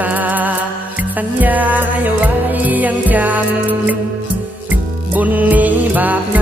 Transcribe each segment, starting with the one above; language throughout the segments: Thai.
ตา สัญญาไว้ยังจำ บุญนี้บาปน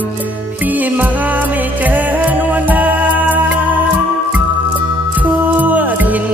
ำ พี่มาไม่เจอนวลนางทั่วทิน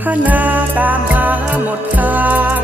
พนาตามหาหมดทาง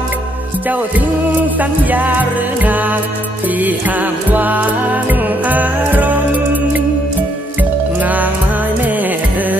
เจ้าทิ้งสัญญาหรือนางที่อ้างวางอารมณ์ นางไม้แม่เอ่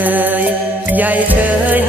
ยใหญ่เคย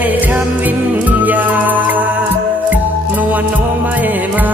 นน้องไม่มา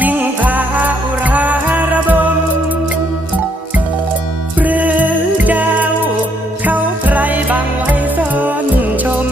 ยิ่งพาอุราระบมหรือเจ้าเขาใครบังไว้ซ่อนชม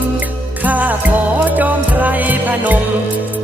ข้าขอจอมไพรพนม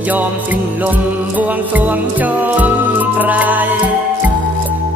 ยอมสิ้นลมบวงสวงจอมไพร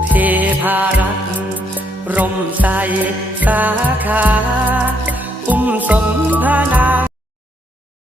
เทพารักร่มใสสาขา